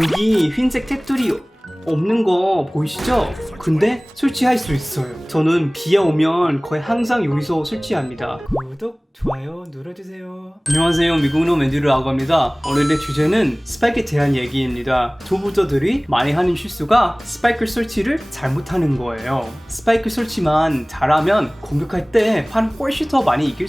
여기 흰색 탭들이 없는 거 보이시죠? 근데 설치할 수 있어요. 저는 비에 오면 거의 항상 여기서 설치합니다. 구독, 좋아요 눌러주세요. 안녕하세요. 미국놈 앤드류라고 합니다. 오늘의 주제는 스파이크에 대한 얘기입니다. 초보자들이 많이 하는 실수가 스파이크 설치를 잘못하는 거예요. 스파이크 설치만 잘하면 공격할 때 판 훨씬 더 많이 이길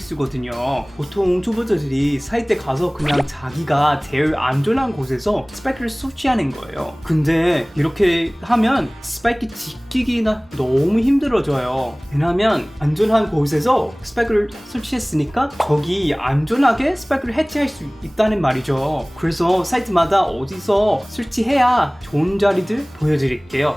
수거든요. 보통 초보자들이 사이트 가서 그냥 자기가 제일 안전한 곳에서 스파이크를 설치하는 거예요. 근데 이렇게 하면 스파이크 지키기가 너무 힘들어져요. 왜냐면 안전한 곳에서 스파이크를 설치했으니까 저기 안전하게 스파이크를 해체할 수 있다는 말이죠. 그래서 사이트마다 어디서 설치해야 좋은 자리들 보여드릴게요.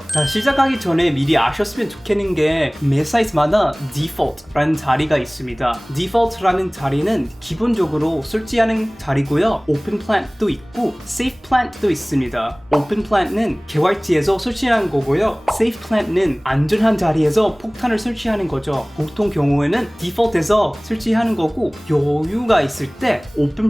자, 시작하기 전에 미리 아셨으면 좋겠는 게 매 사이트마다 default라는 자리가 있습니다. default라는 자리는 기본적으로 설치하는 자리고요. open plant도 있고 safe plant도 있습니다. open plant는 개활지에 서 설치하는 거고요. safe plant는 안전한 자리에서 폭탄을 설치하는 거죠. 보통 경우에는 default에서 설치하는 거고 여유가 있을 때 open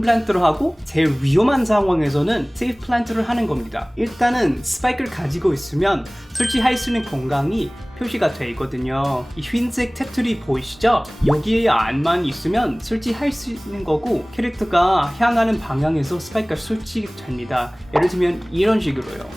plant를 하고 제일 위험한 상황에서는 safe plant를 하는 겁니다. 일단은 스파이크를 가지고 있으면 설치할 수 있는 공간이 표시가 돼 있거든요. 이 흰색 탭들이 보이시죠? 여기에 안만 있으면 설치할 수 있는 거고 캐릭터가 향하는 방향에서 스파이크가 설치됩니다. 예를 들면 이런 식으로요.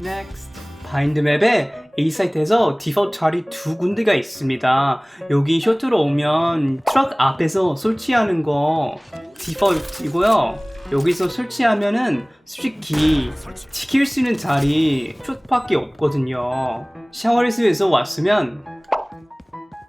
Next. 바인드 맵에 A 사이트에서 디폴트 자리 두 군데가 있습니다. 여기 셔틀로 오면 트럭 앞에서 설치하는 거 디폴트이고요. 여기서 설치하면은 솔직히 지킬 수 있는 자리 숏밖에 없거든요. 샤워리스에서 왔으면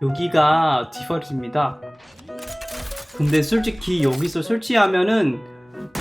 여기가 디폴트입니다. 근데 솔직히 여기서 설치하면은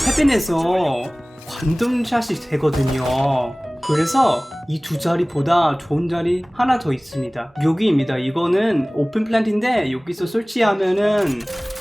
해변에서 관등샷이 되거든요. 그래서 이 두 자리보다 좋은 자리 하나 더 있습니다. 여기입니다. 이거는 오픈 플랜트인데 여기서 설치하면은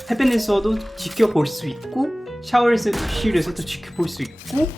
해변에서도 지켜볼 수 있고 샤워실에서도 지켜볼 수 있고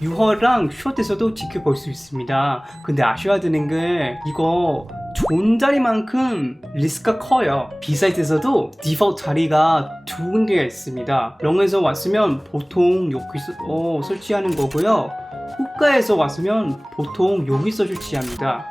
유허랑 숏에서도 지켜볼 수 있습니다. 근데 아셔야 되는 게 이거 좋은 자리만큼 리스크가 커요. B사이트에서도 디폴트 자리가 두 군데가 있습니다. 롱에서 왔으면 보통 여기서 어, 설치하는 거고요. 호가에서 왔으면 보통 여기서 설치합니다.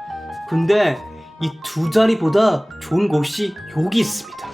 근데 이 두 자리보다 좋은 곳이 여기 있습니다.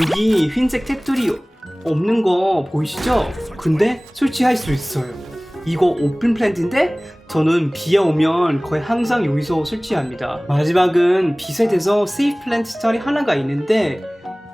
여기 흰색 탭들이 없는 거 보이시죠? 근데 설치할 수 있어요. 이거 오픈 플랜트인데 저는 비에 오면 거의 항상 여기서 설치합니다. 마지막은 비셋에서 세이프 플랜트 자리 하나가 있는데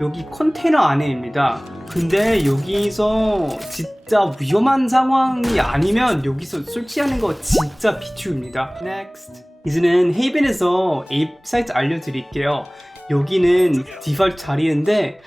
여기 컨테이너 안에입니다. 근데 여기서 진짜 위험한 상황이 아니면 여기서 설치하는 거 진짜 비추입니다. Next. 이제는 헤이븐에서 에입 사이트 알려드릴게요. 여기는 디폴트 자리인데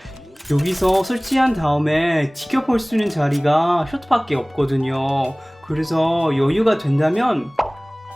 여기서 설치한 다음에 지켜볼 수 있는 자리가 셔터밖에 없거든요. 그래서 여유가 된다면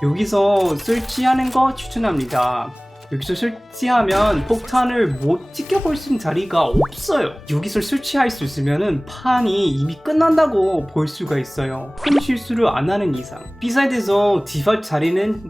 여기서 설치하는 거 추천합니다. 여기서 설치하면 폭탄을 못 지켜볼 수 있는 자리가 없어요. 여기서 설치할 수 있으면 판이 이미 끝난다고 볼 수가 있어요. 큰 실수를 안 하는 이상. B사이드에서 디폴트 자리는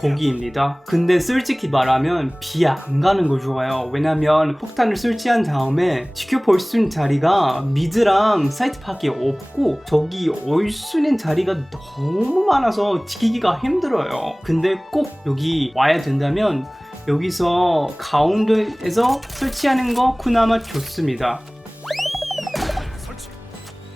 거기입니다. 근데 솔직히 말하면 비에 안 가는 거 좋아요. 왜냐면 폭탄을 설치한 다음에 지켜볼 수 있는 자리가 미드랑 사이트밖에 없고 저기 올 수 있는 자리가 너무 많아서 지키기가 힘들어요. 근데 꼭 여기 와야 된다면 여기서 가운데에서 설치하는 거 그나마 좋습니다.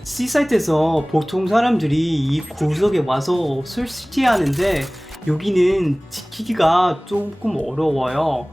C사이트에서 보통 사람들이 이 구석에 와서 설치하는데 여기는 지키기가 조금 어려워요.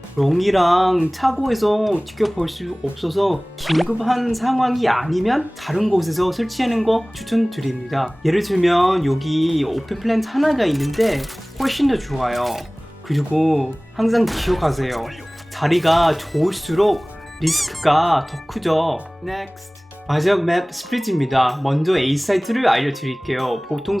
롱이랑 차고에서 지켜볼 수 없어서 긴급한 상황이 아니면 다른 곳에서 설치하는 거 추천드립니다. 예를 들면 여기 오픈 플랜트 하나가 있는데 훨씬 더 좋아요. 그리고 항상 기억하세요. 자리가 좋을수록 리스크가 더 크죠. Next. 마지막 맵 스플릿입니다. 먼저 A 사이트를 알려드릴게요. 보통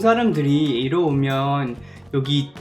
사람들이 A로 오면 여기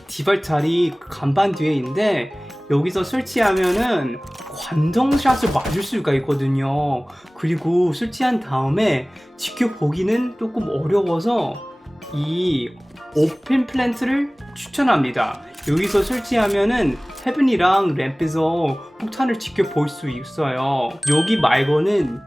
자리 간판 뒤에 있는데 여기서 설치하면은 관정샷을 맞을 수가 있거든요. 그리고 설치한 다음에 지켜보기는 조금 어려워서 이 오픈 플랜트를 추천합니다. 여기서 설치하면은 헤븐이랑 램프에서 폭탄을 지켜볼 수 있어요. 여기 말고는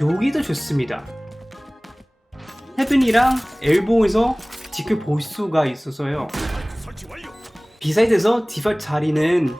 여기도 좋습니다. 헤븐이랑 엘보에서 지켜볼 수가 있어서요. 비사이드에서 디팔 자리는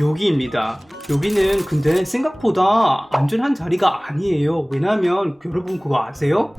여기입니다. 여기는 근데 생각보다 안전한 자리가 아니에요. 왜냐면 여러분 그거 아세요?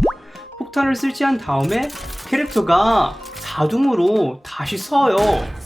폭탄을 설치한 다음에 캐릭터가 자동으로 다시 서요.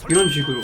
이런 식으로.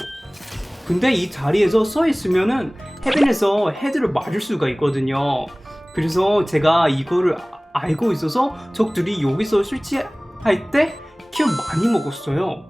근데 이 자리에서 서 있으면은 헤븐에서 헤드를 맞을 수가 있거든요. 그래서 제가 이거를 아- 알고 있어서 적들이 여기서 설치할 때 킬 많이 먹었어요.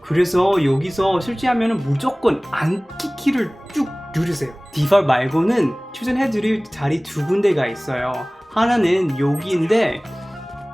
그래서 여기서 설치하면 무조건 안키 키를 쭉 누르세요. 디발 말고는 추천해드릴 자리 두 군데가 있어요. 하나는 여기인데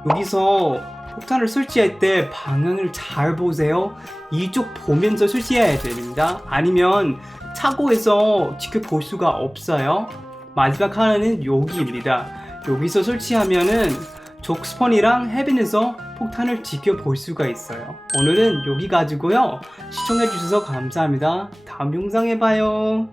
여기서 폭탄을 설치할 때 방향을 잘 보세요. 이쪽 보면서 설치해야 됩니다. 아니면 차고에서 지켜볼 수가 없어요. 마지막 하나는 여기입니다. 여기서 설치하면은 적 스펀이랑 헤븐에서 폭탄을 지켜볼 수가 있어요. 오늘은 여기 가지고요. 시청해주셔서 감사합니다. 다음 영상에 봐요.